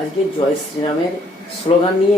আজকে জয় শ্রীরামের স্লোগান নিয়ে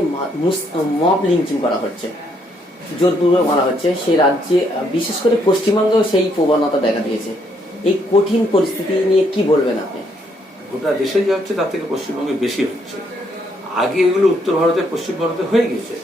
মব লিঞ্চিং করা হচ্ছে। জোরপূর্বক মারা হচ্ছে সেই রাজ্যে বিশেষ করে পশ্চিমবঙ্গেও সেই প্রবণতা দেখা দিয়েছে। এই কঠিন পরিস্থিতি নিয়ে কি বলবেন আপনি? গোটা দেশে যা হচ্ছে, তার থেকে পশ্চিমবঙ্গে বেশি হচ্ছে। আগে এগুলো উত্তর ভারতে, পশ্চিম ভারতে হয়ে গেছে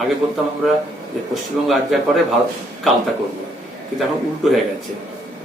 আগে বলতাম আমরা যে পশ্চিমবঙ্গ আজ যা করে, ভারত কাল তা করবে। কিন্তু এখন উল্টো হয়ে গেছে।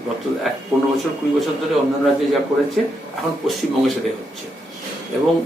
গত এক, পনেরো বছর, কুড়ি বছর ধরে অন্যান্য রাজ্যে যা করেছে, এখন পশ্চিমবঙ্গে সেটাই হচ্ছে। এবং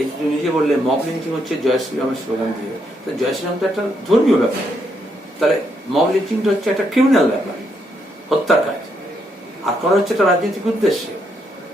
এই তুমি নিজে বললে মব লিঞ্চিং হচ্ছে জয় শ্রীরামের স্লোগান দিয়ে। তো জয় শ্রীরাম তো একটা ধর্মীয় ব্যাপার। তাহলে মব লিঞ্চিংটা হচ্ছে একটা ক্রিমিনাল ব্যাপার, হত্যার কাজ। আর করা হচ্ছে একটা রাজনৈতিক উদ্দেশ্যে।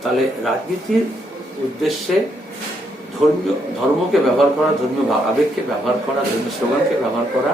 তাহলে রাজনীতির উদ্দেশ্যে ধর্মীয়, ধর্মকে ব্যবহার করা, ধর্মীয় আবেগকে ব্যবহার করা, ধর্মীয় স্লোগানকে ব্যবহার করা,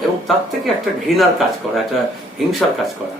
এবং তার থেকে একটা ঘৃণার কাজ করা, একটা হিংসার কাজ করা।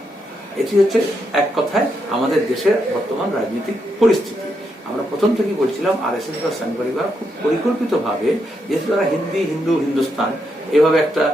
এটি হচ্ছে এক কথায় আমাদের দেশের বর্তমান রাজনৈতিক পরিস্থিতি। আমরা প্রথম থেকেই বলছিলাম আর এস এস বা সংঘ পরিবার খুব পরিকল্পিতভাবে, যেহেতু তারা হিন্দি, হিন্দু, হিন্দুস্তান, এভাবে একটা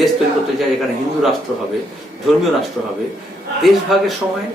দেশ তৈরি করতে চায় যেখানে হিন্দু রাষ্ট্র হবে, ধর্মীয় রাষ্ট্র হবে দেশভাগের সময়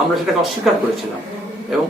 আমরা সেটাকে অস্বীকার করেছিলাম। এবং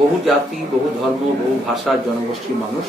বহু জাতি, বহু ধর্ম, বহু ভাষা জনগোষ্ঠীর মানুষ,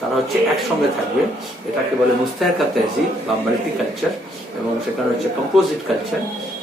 তারা হচ্ছে একসঙ্গে থাকবে। এটাকে বলে মুস্তাহকা তেহজিব বা মাল্টি কালচার এবং সেখানে হচ্ছে কম্পোজিট কালচার,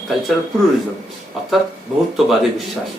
কালচারাল প্লুরিজম, অর্থাৎ বহুত্ববাদী বিশ্বাস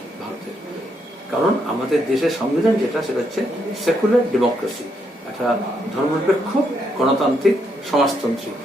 কারণ আমাদের দেশের সংবিধান যেটা, সেটা হচ্ছে সেকুলার ডেমোক্রেসি একটা ধর্মনিরপেক্ষ, গণতান্ত্রিক, সমাজতান্ত্রিক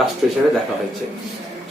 রাষ্ট্র হিসেবে দেখা হয়েছে।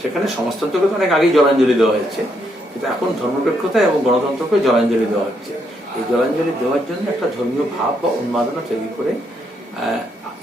সেখানে সমাজতন্ত্রকে অনেক আগেই জলাঞ্জলি দেওয়া হয়েছে, কিন্তু এখন ধর্মনিরপেক্ষতা এবং গণতন্ত্রকে জলাঞ্জলি দেওয়া হচ্ছে। এই জলাঞ্জলি দেওয়ার জন্য একটা ধর্মীয় ভাব বা উন্মাদনা তৈরি করে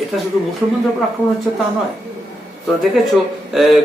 এটা শুধু মুসলমানদের উপর আক্রমণ হচ্ছে তা নয় তোমরা দেখেছ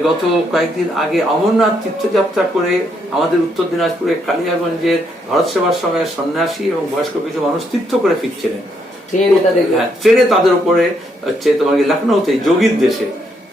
গত কয়েকদিন আগে অমরনাথ তীর্থযাত্রা করে আমাদের উত্তর দিনাজপুরে কালিয়াগঞ্জের ভারত সেবার সময় সন্ন্যাসী এবং বয়স্ক কিছু মানুষ তীর্থ করে ফিরছিলেন। ট্রেনে তাদের হ্যাঁ উপরে হচ্ছে তোমাকে লখনৌতে যোগীর দেশে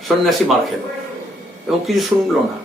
সন্ন্যাসী মার খেল এবং কিছু শুনলো না।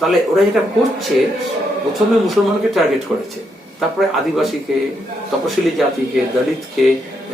তাহলে ওরা যেটা করছে প্রথমে মুসলমানকে টার্গেট করেছে। তারপরে আদিবাসীকে তপশিলি জাতিকে দলিতকে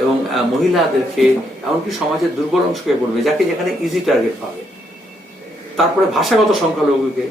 এবং মহিলাদেরকে এমনকি সমাজের দুর্বল অংশকে করবে যাকে যেখানে ইজি টার্গেট পাবে। তারপরে ভাষাগত সংখ্যালঘুকে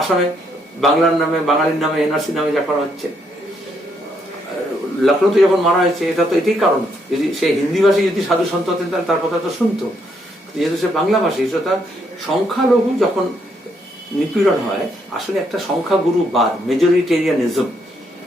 আসামে বাংলার নামে, বাঙালির নামে এনআরসি নামে যা করা হচ্ছে। লখনৌতে যখন মারা হয়েছে, এটা তো এটাই কারণ। যদি সে হিন্দিভাষী যদি সাধু সন্ত হতেন, তাহলে তার কথা তো শুনতো। যেহেতু সে বাংলা ভাষী সংখ্যালঘু যখন নিপীড়ন হয়, আসলে একটা সংখ্যাগুরু বাদ, মেজরিটেরিয়ানিজম।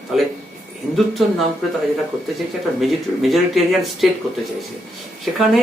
তাহলে হিন্দুত্বর নাম করে তারা যেটা করতে চাইছে, একটা মেজরিটেরিয়ান স্টেট করতে চাইছে। সেখানে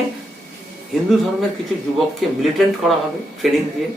হিন্দু ধর্মের কিছু যুবককে মিলিটেন্ট করা হবে ট্রেনিং দিয়ে।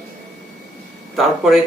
তারপরে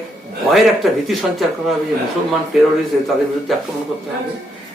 ভয়ের একটা ভীতি সঞ্চার করা হবে যে মুসলমান টেরোরিস্ট তাদের বিরুদ্ধে আক্রমণ করতে হবে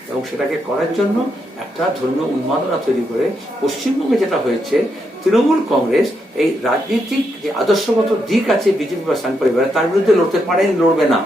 এবং সেটাকে করার জন্য একটা ধর্মীয় উন্মাদনা তৈরি করে পশ্চিমবঙ্গে যেটা হয়েছে তৃণমূল কংগ্রেস এই রাজনীতিক যে আদর্শগত দিক আছে বিজেপি বা সাং পরিবারের তার বিরুদ্ধে লড়তে পারেন লড়বে না।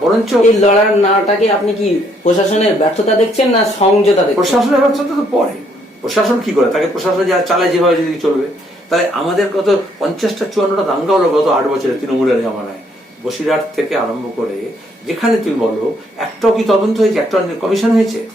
বরঞ্চ এই লড়ার নাটাকে আপনি কি প্রশাসনের ব্যর্থতা দেখছেন না সংযতা দেখছেন? প্রশাসনের ব্যর্থতা তো পরে। প্রশাসন কি করে? তাকে প্রশাসন যা চালায় যেভাবে যদি চলবে। তাহলে আমাদের কত পঞ্চাশটা, চুয়ান্নটা দাঙ্গা হলো গত আট বছরে তৃণমূলের জামানায়। বসিরহাট থেকে আরম্ভ করে যেখানে তুমি বলো, একটাও কি তদন্ত হয়েছে? একটা কমিশন হয়েছে?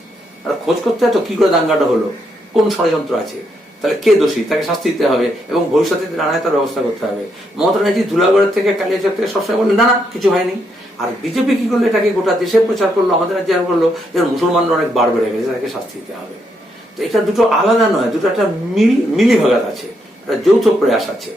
আর খোঁজ করতে তো কি করে দাঙ্গাটা হলো? কোন ষড়যন্ত্র আছে? তাহলে কে দোষী? তাকে শাস্তি দিতে হবে এবং ভবিষ্যতে নানায় তার ব্যবস্থা করতে হবে। মমতা ব্যানার্জি ধুলাগড়ের থেকে কালিয়াচক থেকে সবসময় বললেন, না না, কিছু হয়নি। আর বিজেপি কি করল? এটাকে গোটা দেশে প্রচার করল, আমাদের রাজ্যে করল যে মুসলমানরা অনেক বার বেড়ে গেছে, তাকে শাস্তি দিতে হবে। তো এটা দুটো আলাদা নয়, দুটো একটা মিল মিলি ভাগাত আছে, একটা যৌথ প্রয়াস আছে।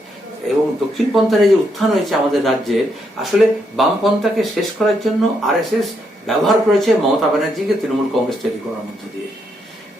এবং দক্ষিণপন্থার যে উত্থান হয়েছে আমাদের রাজ্যে আসলে বামপন্থাকে শেষ করার জন্য আরএসএস ব্যবহার করেছে মমতা ব্যানার্জিকে তৃণমূল কংগ্রেস তৈরি করার মধ্য দিয়ে।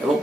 এবং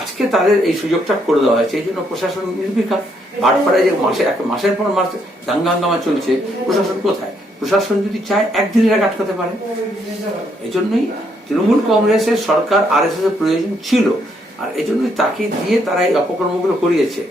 আজকে তাদের এই সুযোগটা করে দেওয়া হয়েছে, এই জন্য প্রশাসন নির্বিকার। ভাটপাড়ায় যে মাসে, এক মাসের পর মাস দাঙ্গা হাঙ্গামা চলছে, প্রশাসন কোথায়? প্রশাসন যদি চায় একদিনের আগে আটকাতে পারে। এই জন্যই তৃণমূল কংগ্রেসের সরকার আর এস প্রয়োজন ছিল। আর এই জন্যই তাকে দিয়ে তারা এই অপকর্মগুলো করিয়েছে।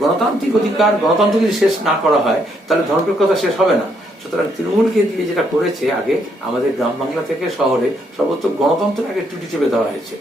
গণতান্ত্রিক অধিকার গণতন্ত্র যদি শেষ না করা হয়, তাহলে ধর্মপেক্ষতা শেষ হবে না। সুতরাং তৃণমূলকে দিয়ে যেটা করেছে আগে, আমাদের গ্রাম বাংলা থেকে শহরে সর্বত্র গণতন্ত্রের আগে টুটি চেপে দেওয়া হয়েছে।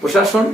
প্রশাসন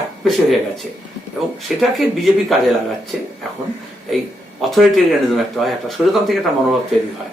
এক পেশে হয়ে গেছে এবং সেটাকে বিজেপি কাজে লাগাচ্ছে। এখন এই অথরিটেরিয়ানিজম একটা হয়, একটা সচেতন থেকে একটা মনোভাব তৈরি হয়।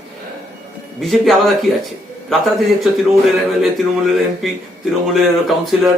বিজেপি আলাদা কি আছে? রাতারাতি দেখছ তৃণমূলের এমএলএ তৃণমূলের এমপি তৃণমূলের কাউন্সিলর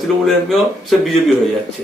তৃণমূলের মেয়র, সে বিজেপি হয়ে যাচ্ছে।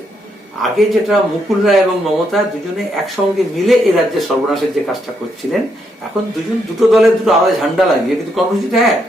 আগে যেটা মুকুল রায় এবং মমতা দুজনে একসঙ্গে মিলে এই রাজ্যের সর্বনাশের যে কাজটা করছিলেন, এখন দুজন, দুটো দলের দুটো আলাদা ঝান্ডা লাগিয়ে কিন্তু কর্মসূচিটা এক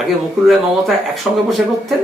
আগে মুকুল রায়, মমতা একসঙ্গে বসে করতেন,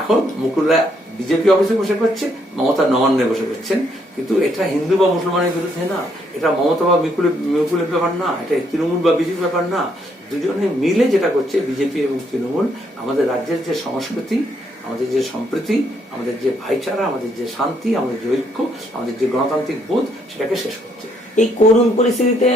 এখন মুকুল রায় বিজেপি অফিসে বসে করছে, মমতা নবান্নে বসে করছেন। কিন্তু এটা হিন্দু বা মুসলমানের বিরুদ্ধে না, এটা মমতা বা বিপুলের বিপুলের ব্যাপার না, এটা তৃণমূল বা বিজেপি ব্যাপার না। দুজনে মিলে যেটা করছে বিজেপি এবং তৃণমূল, আমাদের রাজ্যের যে সংস্কৃতি, আমাদের যে সম্প্রীতি, আমাদের যে ভাইচারা, আমাদের যে শান্তি, আমাদের যে ঐক্য, আমাদের যে গণতান্ত্রিক বোধ, সেটাকে শেষ করছে। এই করুণ পরিস্থিতিতে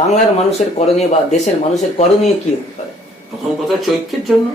বাংলার মানুষের করণীয় বা দেশের মানুষের করণীয় কি হতে পারে? প্রথম কথা হচ্ছে ঐক্যের জন্য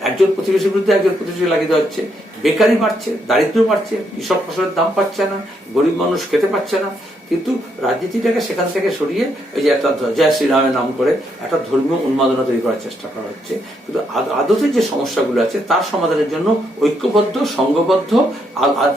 একজন প্রতিবেশীর বিরুদ্ধে একজন প্রতিবেশী লাগিয়ে দেওয়া হচ্ছে। বেকারি বাড়ছে দারিদ্র বাড়ছে, কৃষক ফসলের দাম পাচ্ছে না, গরিব মানুষ খেতে পাচ্ছে না। কিন্তু রাজনীতিটাকে সেখান থেকে সরিয়ে এই যে একটা জয় শ্রীরামের নাম করে একটা ধর্মীয় উন্মাদনা তৈরি করার চেষ্টা করা হচ্ছে। কিন্তু আদ- আদতে যে সমস্যাগুলো আছে, তার সমাধানের জন্য ঐক্যবদ্ধ, সংঘবদ্ধ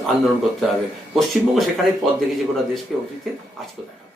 আন্দোলন করতে হবে। পশ্চিমবঙ্গ সেখানে পথ দেখেছে গোটা দেশকে, অতীতে আজকে দেখা।